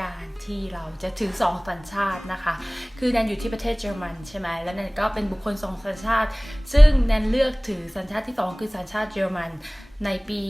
การที่เราจะถือสองสัญชาตินะคะ คือแนนอยู่ที่ประเทศเยอรมันใช่ไหม แล้วแนนก็เป็นบุคคลสองสัญชาติ ซึ่งแนนเลือกถือสัญชาติที่สองคือสัญชาติเยอรมันในปี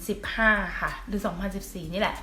2015 ค่ะ หรือ 2014 นี่แหละ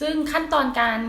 ซึ่งขั้นตอนการ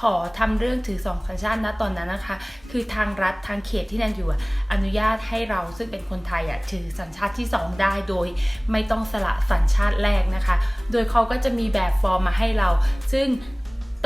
ขอทำเรื่องถือสองสัญชาตินะตอนนั้นนะคะ คือทางรัฐทางเขตที่แนนอยู่อะอนุญาตให้เราซึ่งเป็นคนไทยอะถือสัญชาติที่สองได้โดย ไม่ต้องสละสัญชาติแรกนะคะ โดยเขาก็จะมีแบบฟอร์มมาให้เรา ซึ่ง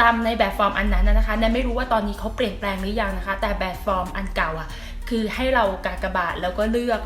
ตามในแบบฟอร์มอันนั้นนะคะแนนไม่รู้ว่าตอนนี้เขาเปลี่ยนแปลงหรือยังนะคะ แต่แบบฟอร์มอันเก่าอะคือให้เรากากบาทแล้วก็เลือก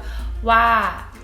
ว่า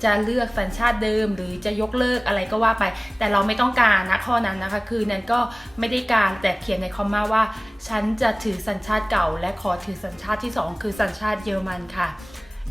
จะเลือกสัญชาติเดิม หรือจะยกเลิกอะไรก็ว่าไป แต่เราไม่ต้องการนะข้อนั้นนะคะ คือแนนก็ไม่ได้การแต่เขียนในคอมมาว่า ฉันจะถือสัญชาติเก่า และขอถือสัญชาติที่สองคือสัญชาติเยอรมันค่ะ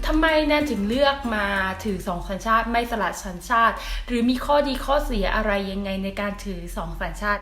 ทำไมแนนถึงเลือกมาถือสองสัญชาติไม่สละสัญชาติ หรือมีข้อดีข้อเสียอะไรยังไงในการถือสองสัญชาติ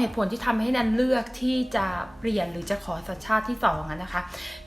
เหตุผลที่ทำให้นันเลือกที่จะเปลี่ยนหรือจะขอสัญชาติที่สองนะคะ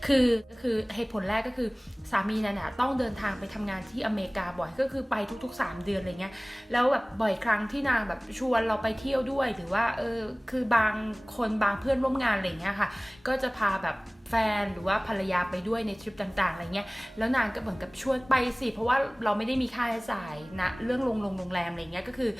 คือคือเหตุผลแรกก็คือสามีนันอะต้องเดินทางไปทำงานที่อเมริกาบ่อยก็คือไปทุก ๆ 3 เดือนอะไรเงี้ยแล้วแบบบ่อยครั้งที่นางแบบชวนเราไปเที่ยวด้วยหรือว่าเออคือบางคนบางเพื่อนร่วมงานอะไรเงี้ยค่ะ ก็จะพาแบบ แฟนหรือว่าภรรยาไปด้วยในทริปต่างๆอะไรเงี้ยแล้วนางก็เหมือนกับชวนไปสิ เพราะว่าเราไม่ได้มีค่าใช้จ่ายนะเรื่องโรงโรงโรงแรมอะไรเงี้ยก็คือ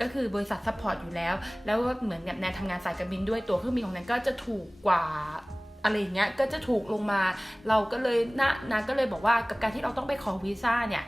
ก็คือบริษัทซัพพอร์ตอยู่แล้ว แล้วเหมือนกับแนนทำงานสายการบินด้วยตัวเครื่องบินของแนนก็จะถูกกว่าอะไรเงี้ยก็จะถูกลงมา เราก็เลยนะนางก็เลยบอกว่ากับการที่เราต้องไปขอวีซ่าเนี่ย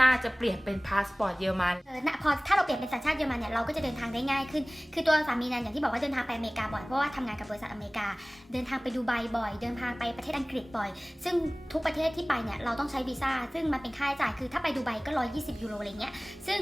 น่าจะเปลี่ยนเป็นพาสปอร์ตเยอรมันเออนะพอถ้าเราเปลี่ยนเป็นสัญชาติเยอรมันเนี่ยเราก็จะเดินทางได้ง่ายขึ้น คือตัวสามีนันอย่างที่บอกว่าเดินทางไปอเมริกาบ่อยเพราะว่าทำงานกับบริษัทอเมริกา เดินทางไปดูไบบ่อย เดินทางไปประเทศอังกฤษบ่อย ซึ่งทุกประเทศที่ไปเนี่ยเราต้องใช้วีซ่า ซึ่งมันเป็นค่าใช้จ่าย คือถ้าไปดูไบก็ 120 ยูโรอะไรเงี้ย ซึ่ง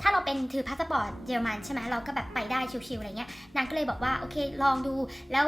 ถ้าเราเป็นถือพาสปอร์ตเยอรมันใช่ไหมเราก็แบบไปได้ชิวๆอะไรเงี้ยนางก็เลยบอกว่าโอเคลองดูแล้ว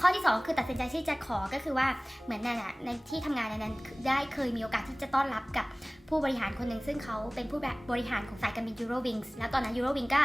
ข้อที่สองคือตัดสินใจที่จะขอก็คือว่าเหมือนนั่นอะในที่ทำงานนั้นได้เคยมีโอกาสที่จะต้อนรับกับผู้บริหารคนหนึ่งซึ่งเขาเป็นผู้บริหารของสายการบิน Eurowings แล้วตอนนั้น Eurowings ก็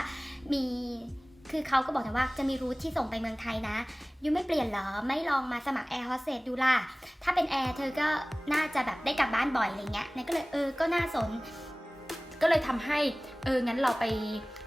มีคือเขาก็บอกนะว่าจะมีรูทที่ส่งไปเมืองไทยนะยูไม่เปลี่ยนเหรอ ไม่ลองมาสมัครแอร์โฮสเตสดูล่ะ ถ้าเป็นแอร์เธอก็น่าจะแบบได้กลับบ้านบ่อยอะไรเงี้ยนั่นก็เลยเออ ก็น่าสน ก็เลยทำให้เออ งั้นเราไป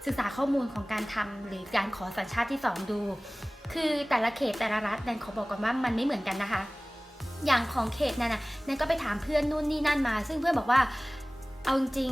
ศึกษาข้อมูลของการทำหรือการขอสัญชาติที่สองดู คือแต่ละเขตแต่ละรัฐแนนขอบอกก่อนว่ามันไม่เหมือนกันนะคะ อย่างของเขตนั่นนะแนนก็ไปถามเพื่อนนู่นนี่นั่นมา ซึ่งเพื่อนบอกว่าเอาจริง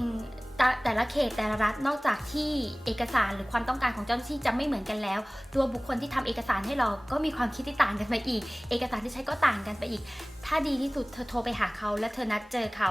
แต่แต่ละเขตแต่ละรัฐนอกจากที่เอกสารหรือความต้องการของเจ้าหน้าที่จะไม่เหมือนกันแล้ว ตัวบุคคลที่ทำเอกสารให้เราก็มีความคิดที่ต่างกันไปอีก เอกสารที่ใช้ก็ต่างกันไปอีก ถ้าดีที่สุดเธอโทรไปหาเขาแล้วเธอนัดเจอเขา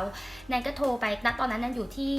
แนนก็โทรไปณตอนนั้นแนันอยู่ที่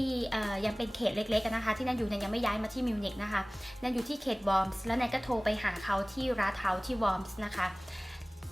ยังเป็นเขตเล็กๆนะคะ ที่แนันอยู่แนนยังไม่ย้ายมาที่มิวนิกนะคะแนนอยู่ที่เขตวอร์มส์แล้วแนนก็โทรไปหาเขาที่ราเทาที่วอร์มส์นะคะ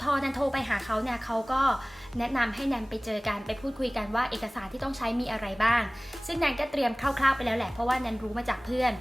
พอแนนโทรไปหาเขาเนี่ยเขาก็แนะนำให้แนนไปเจอกันไปพูดคุยกันว่าเอกสารที่ต้องใช้มีอะไรบ้าง ซึ่งแนนก็เตรียมคร่าวๆไปแล้วแหละเพราะว่าแนนรู้มาจากเพื่อน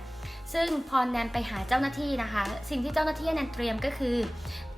ซึ่งพอแนนไปหาเจ้าหน้าที่นะคะ สิ่งที่เจ้าหน้าที่แนนเตรียมก็คือ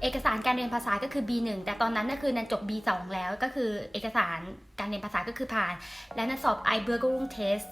เอกสารการเรียนภาษาก็คือ B1 แต่ตอนนั้นน่ะคือแนนจบ B2 แล้วก็คือเอกสารการเรียนภาษาก็คือผ่าน แล้วแนนสอบ i b e r g e r u n g Test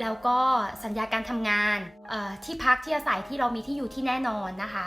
แล้วก็สัญญาการทำงานที่พักที่อาศัยที่เรามีที่อยู่ที่แน่นอนนะคะ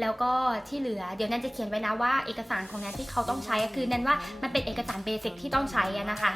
แล้วก็ที่เหลือเดี๋ยวแนนจะเขียนไว้นะว่าเอกสารของแนนที่เขาต้องใช้คือแนนว่ามันเป็นเอกสารเบสิกที่ต้องใช้นะคะ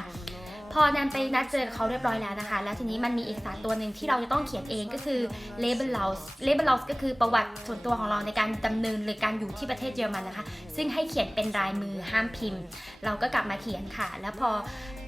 พอแนนไปนัดเจอเขาเรียบร้อยแล้วนะคะ แล้วทีนี้มันมีเอกสารตัวหนึ่งที่เราจะต้องเขียนเองก็คือ label laws label laws ก็คือประวัติส่วนตัวของเราในการดำเนินหรือการอยู่ที่ประเทศเยอรมันนะคะ ซึ่งให้เขียนเป็นลายมือห้ามพิมพ์ เราก็กลับมาเขียนค่ะ แล้วพอ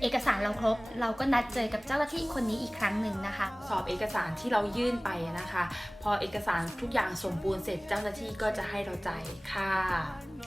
เอกสารเราครบ เราก็นัดเจอกับเจ้าหน้าที่คนนี้อีกครั้งหนึ่งนะคะ สอบเอกสารที่เรายื่นไปนะคะ พอเอกสารทุกอย่างสมบูรณ์เสร็จเจ้าหน้าที่ก็จะให้เราจ่ายค่า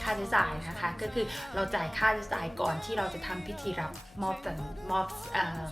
ค่าใช้จ่ายนะคะ ก็คือเราจ่ายค่าใช้จ่ายก่อนที่เราจะทำพิธีรับมอบสัญมอบเอ่อ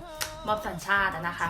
มอบสัญชาตินะคะ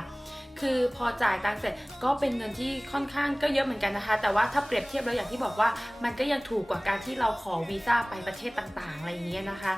คือพอจ่ายตังค์เสร็จก็เป็นเงินที่ค่อนข้างก็เยอะเหมือนกันนะคะ แต่ว่าถ้าเปรียบเทียบแล้วอย่างที่บอกว่า มันก็ยังถูกกว่าการที่เราขอวีซ่าไปประเทศต่างๆ อะไรอย่างเงี้ยนะคะ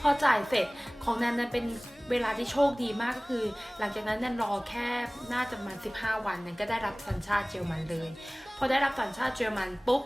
พอจ่ายเสร็จของแนนนั้นเป็นเวลาที่โชคดีมากก็คือ หลังจากนั้นแนนรอแค่น่าจะประมาณ15 วันแนนก็ได้รับสัญชาติเยอรมันเลย พอได้รับสัญชาติเยอรมันปุ๊บ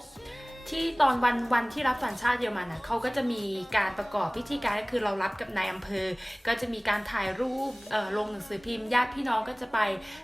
ที่ตอนวันวันที่รับสัญชาติเยอรมันน่ะเขาก็จะมีการประกอบพิธีการก็คือเรารับกับนายอำเภอ ก็จะมีการถ่ายรูปลงหนังสือพิมพ์ญาติพี่น้องก็จะไป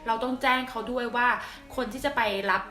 เราต้องแจ้งเขาด้วยว่าคนที่จะไปรับ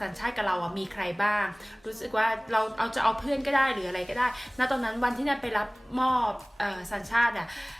สัญชาติกับเราอะมีใครบ้าง รู้สึกว่าเราเอาจะเอาเพื่อนก็ได้หรืออะไรก็ได้ณตอนนั้นวันที่นันไปรับมอบออสัญชาติอะเอ่อ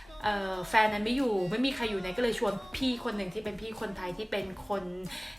แฟนนั้นไม่อยู่ไม่มีใครอยู่นันก็เลยชวนพี่คนหนึ่งที่เป็นพี่คนไทยที่เป็นคน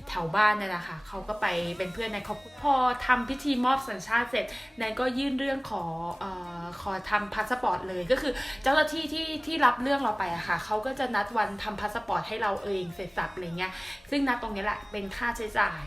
แถวบ้านนั่นแหละค่ะเขาก็ไปเป็นเพื่อนในครอบครัวพอทำพิธีมอบสัญชาติเสร็จแนนก็ยื่นเรื่องขอออขอทำพาสปอร์ตเลยก็คือเจ้าหน้าที่ที่ที่รับเรื่องเราไปอะค่ะเขาก็จะนัดวันทำพาสปอร์ตให้เราเองเสร็จสับอะไรเงี้ยซึ่งนัดตรงนี้แหละเป็นค่าใช้จ่าย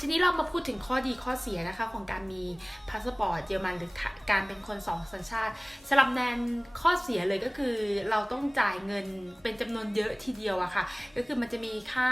ทีนี้เรามาพูดถึงข้อดีข้อเสียนะคะของการมีพาสปอร์ตเยอรมันหรือการเป็นคนสองสัญชาติสำหรับแนนข้อเสียเลยก็คือเราต้องจ่ายเงินเป็นจำนวนเยอะทีเดียวอะค่ะ ก็คือมันจะมีค่า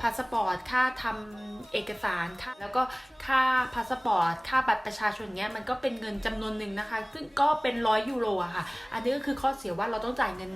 พาสปอร์ตค่าทำเอกสารค่าแล้วก็ค่าพาสปอร์ตค่าบัตรประชาชนเนี้ยมันก็เป็นเงินจำนวนหนึ่งนะคะ ซึ่งก็เป็นร้อยยูโรอะค่ะ อันนี้ก็คือข้อเสียว่าเราต้องจ่ายเงิน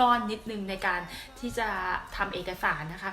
ก้อนนิดนึงในการที่จะทำเอกสารนะคะ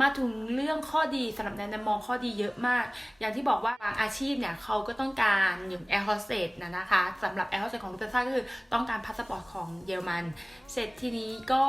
มาถึงเรื่องข้อดีสำหรับแนนมองข้อดีเยอะมาก อย่างที่บอกว่าบางอาชีพเนี่ยเขาก็ต้องการอย่างแอร์โฮสเตสนะนะคะสำหรับแอร์โฮสเตสของลูกเซ่าก็คือต้องการพาสปอร์ตของเยอรมัน เสร็จทีนี้ก็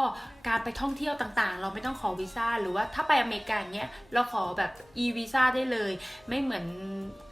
การไปท่องเที่ยวต่างๆ เราไม่ต้องขอวีซ่าหรือว่าถ้าไปอเมริกาเงี้ยเราขอแบบ e วีซ่าได้เลย ไม่เหมือน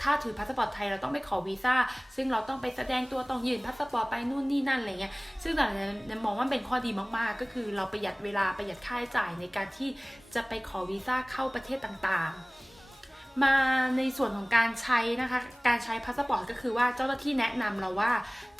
ถ้าถือพาสปอร์ตไทยเราต้องไปขอวีซ่าซึ่งเราต้องไปแสดงตัวต้องยื่นพาสปอร์ตไปนู่นนี่นั่นอะไรเงี้ยซึ่งแต่แนนมองว่าเป็นข้อดีมากๆ ก็คือเราประหยัดเวลาประหยัดค่าใช้จ่ายในการที่จะไปขอวีซ่าเข้าประเทศต่างๆ มาในส่วนของการใช้นะคะ การใช้พาสปอร์ตก็คือว่าเจ้าหน้าที่แนะนำเราว่า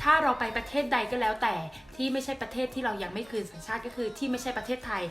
ถ้าเราไปประเทศใดก็แล้วแต่ที่ไม่ใช่ประเทศที่เรายังไม่คืนสัญชาติก็คือที่ไม่ใช่ประเทศไทย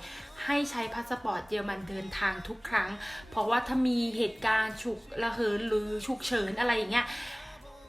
ให้ใช้พาสปอร์ตเยอรมันเดินทางทุกครั้ง เพราะว่าถ้ามีเหตุการณ์ฉุกระเหินหรือฉุกเฉินอะไรอย่างเงี้ย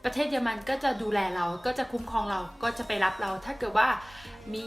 ประเทศเยอรมันก็จะดูแลเราก็จะคุ้มครองเราก็จะไปรับเราถ้าเกิดว่ามี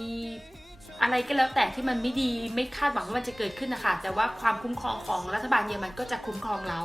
อะไรก็แล้วแต่ที่มันไม่ดีไม่คาดหวังว่ามันจะเกิดขึ้นนะคะแต่ว่าความคุ้มครองของรัฐบาลเยอรมันก็จะคุ้มครองเรา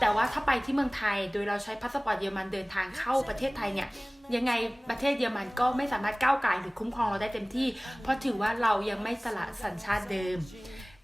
แต่ว่าถ้าไปที่เมืองไทยโดยเราใช้พาสปอร์ตเยอรมันเดินทางเข้าประเทศไทยเนี่ยยังไงประเทศเยอรมันก็ไม่สามารถก้าวไก่หรือคุ้มครองเราได้เต็มที่ เพราะถือว่าเรายังไม่สละสัญชาติเดิม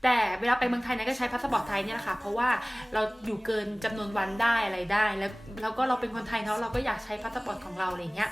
แต่เวลาไปเมืองไทยนะก็ใช้พาสปอร์ตไทยเนี่ยแหละค่ะ เพราะว่าเราอยู่เกินจำนวนวันได้อะไรได้ แล้วแล้วก็เราเป็นคนไทยเนาะเราก็อยากใช้พาสปอร์ตของเราอะไรเงี้ย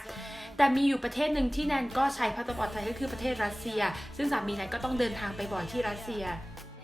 แต่มีอยู่ประเทศหนึ่งที่แนนก็ใช้พาสปอร์ตไทยก็คือประเทศรัสเซีย ซึ่งสามีแนนก็ต้องเดินทางไปบ่อยที่รัสเซีย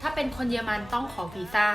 ถ้าเป็นคนเยอรมันต้องขอวีซ่า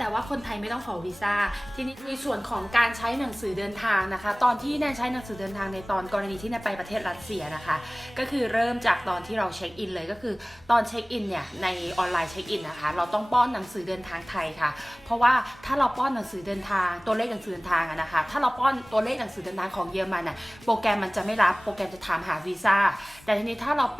แต่ว่าคนไทยไม่ต้องขอวีซ่า ทีนี้ในส่วนของการใช้หนังสือเดินทางนะคะ ตอนที่แนนใช้หนังสือเดินทางในตอนกรณีที่แนนไปประเทศรัสเซียนะคะ ก็คือเริ่มจากตอนที่เราเช็คอินเลยก็คือตอนเช็คอินเนี่ยในออนไลน์เช็คอินนะคะ เราต้องป้อนหนังสือเดินทางไทยค่ะ เพราะว่าถ้าเราป้อนหนังสือเดินทางตัวเลขหนังสือเดินทางนะคะ ถ้าเราป้อนตัวเลขหนังสือเดินทางของเยอรมันอะโปรแกรมมันจะไม่รับโปรแกรมจะถามหาวีซ่าแต่ทีนี้ถ้าเรา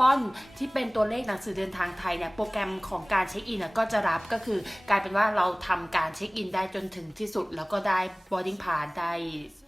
ป้อนที่เป็นตัวเลขหนังสือเดินทางไทยเนี่ยโปรแกรมของการเช็คอินก็จะรับก็คือกลายเป็นว่าเราทำการเช็คอินได้จนถึงที่สุด แล้วก็ได้ boarding pass ได้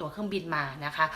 ตั๋วเครื่องบินมานะคะ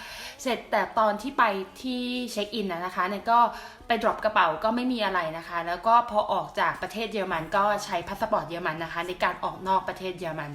เสร็จแต่ตอนที่ไปที่เช็คอินนะนะคะเนี่ยก็ไป drop กระเป๋าก็ไม่มีอะไรนะคะ แล้วก็พอออกจากประเทศเยอรมันก็ใช้พาสปอร์ตเยอรมันนะคะในการออกนอกประเทศเยอรมัน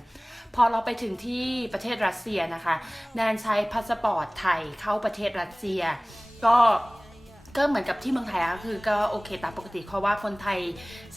พอเราไปถึงที่ประเทศรัสเซียนะคะแนนใช้พาสปอร์ตไทยเข้าประเทศรัสเซีย ก็ ก็เหมือนกับที่เมืองไทยอะคือก็โอเคตามปกติเพราะว่าคนไทย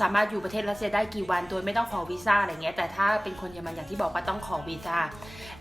สามารถอยู่ประเทศรัสเซียได้กี่วัน โดยไม่ต้องขอวีซ่าอะไรเงี้ยแต่ถ้าเป็นคนเยอรมันอย่างที่บอกว่าต้องขอวีซ่า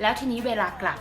แล้วทีนี้เวลากลับ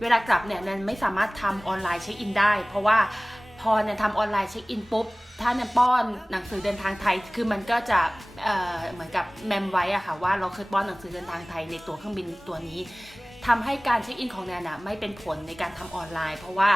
เวลากลับเนี่ยแนนไม่สามารถทำออนไลน์เช็คอินได้ เพราะว่าพอเนี่ยทำออนไลน์เช็คอินปุ๊บถ้าเนี่ยป้อนหนังสือเดินทางไทย คือมันก็จะเเหมือนกับแมมไว้อะค่ะว่าเราเคยป้อนหนังสือเดินทางไทยในตั๋วเครื่องบินตัวนี้ทำให้การเช็คอินของแนนอะไม่เป็นผลในการทำออนไลน์ เพราะว่า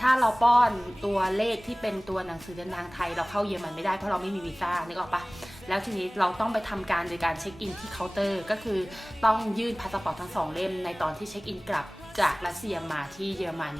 ถ้าเราป้อนตัวเลขที่เป็นตัวหนังสือเดินทางไทยเราเข้าเยอรมันไม่ได้เพราะเราไม่มีวีซ่านึกออกปะแล้วทีนี้เราต้องไปทำการโดยการเช็คอินที่เคาน์เตอร์ ก็คือต้องยื่นพาสปอร์ตทั้งสองเล่มในตอนที่เช็คอินกลับ จากรัสเซียมาที่เยอรมัน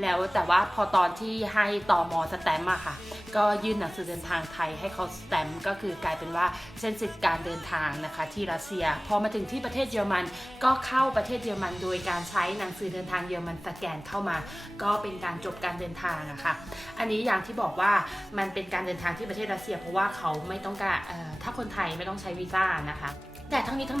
แล้วแต่ว่าพอตอนที่ให้ตอมอสแตมป์อะค่ะ ก็ยื่นหนังสือเดินทางไทยให้เขาสแตมป์ก็คือกลายเป็นว่าเส้นสิทธิ์การเดินทางนะคะ ที่รัสเซีย พอมาถึงที่ประเทศเยอรมัน ก็เข้าประเทศเยอรมัน โดยการใช้หนังสือเดินทางเยอรมันสแกนเข้ามา ก็เป็นการจบการเดินทางอะค่ะ อันนี้อย่างที่บอกว่ามันเป็นการเดินทางที่ประเทศรัสเซีย เพราะว่าเขาไม่ต้องการถ้าคนไทยไม่ต้องใช้วีซ่านะคะ แต่ทั้งนี้ทั้ง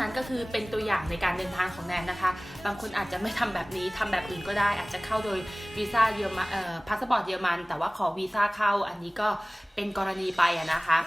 นั้นก็คือเป็นตัวอย่างในการเดินทางของแนนนะคะ บางคนอาจจะไม่ทำแบบนี้ทำแบบอื่นก็ได้ อาจจะเข้าโดยวีซ่าเยอรมันพาสปอร์ตเยอรมัน แต่ว่าขอวีซ่าเข้าอันนี้ก็เป็นกรณีไปนะคะ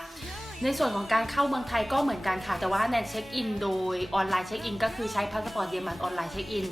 ในส่วนของการเข้าเมืองไทยก็เหมือนกันค่ะ แต่ว่าแนนเช็คอินโดยออนไลน์เช็คอินก็คือใช้พาสปอร์ตเยอรมันออนไลน์เช็คอิน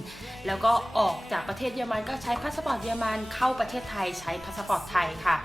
แล้วก็ออกจากประเทศเยอรมันก็ใช้พาสปอร์ตเยอรมันเข้าประเทศไทยใช้พาสปอร์ตไทยค่ะ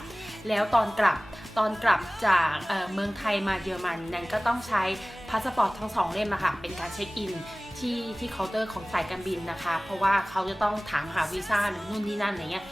แล้วตอนกลับตอนกลับจากเเมืองไทยมาเยอรมันแนนก็ต้องใช้พาสปอร์ตทั้งสองเล่มอะค่ะเป็นการเช็คอินที่ที่เคาน์เตอร์ของสายการบินนะคะ เพราะว่าเขาจะต้องถามหาวีซ่าหรือนู่นนี่นั่นอะไรเงี้ย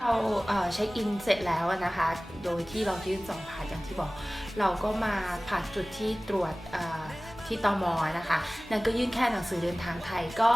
เราเช็คอินเสร็จแล้วนะคะ โดยที่เรายื่นสองผ่านอย่างที่บอก เราก็มาผ่านจุดที่ตรวจที่ตมนะคะนั่นก็ยื่นแค่หนังสือเดินทางไทยก็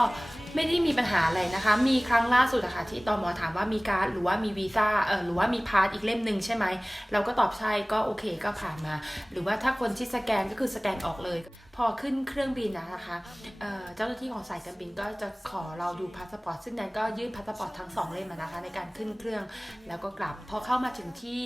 ไม่ได้มีปัญหาอะไรนะคะ มีครั้งล่าสุดอะคะ่ะที่ตอมอถามว่ามีการหรือว่ามีวีซ่าเออหรือว่ามีพาสอีกเล่มหนึ่งใช่ไหม เราก็ตอบใช่ก็โอเคก็ผ่านมา หรือว่าถ้าคนที่สแกนก็คือสแกนออกเลย พอขึ้นเครื่องบินนะคะเออเจ้าหน้าที่ของสายการบินก็จะขอเราดูพาสปอร์ตซึ่งนั้นก็ยื่นพาสปอร์ตทั้งสองเล่มนะคะในการขึ้นเครื่องแล้วก็กลับ พอเข้ามาถึงที่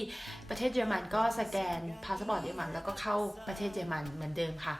ประเทศเยอรมันก็สแกนพาสปอร์ตเยอรมันแล้วก็เข้าประเทศเยอรมันเหมือนเดิมค่ะ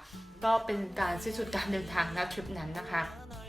ก็เป็นการสิ้นสุดการเดินทางนทริปนั้นนะคะ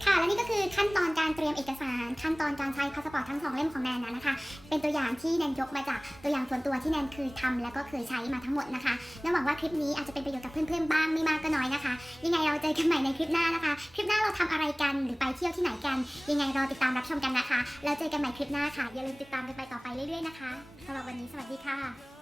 ค่ะและนี่ก็คือขั้นตอนการเตรียมเอกสาร ขั้นตอนการใช้พาสปอร์ตทั้งสองเล่มของแนนนะคะ เป็นตัวอย่างที่แนนยกมาจากตัวอย่างส่วนตัวที่แนนเคยทำแล้วก็เคยใช้มาทั้งหมดนะคะและหวังว่าคลิปนี้อาจจะเป็นประโยชน์กับเพื่อนๆบ้างไม่มากก็น้อยนะคะ ยังไงเราเจอกันใหม่ในคลิปหน้านะคะ คลิปหน้าเราทำอะไรกันหรือไปเที่ยวที่ไหนกัน ยังไงรอติดตามรับชมกันนะคะแล้วเจอกันใหม่คลิปหน้าค่ะอย่าลืมติดตามกันไปต่อไปเรื่อยๆนะคะสำหรับวันนี้สวัสดีค่ะ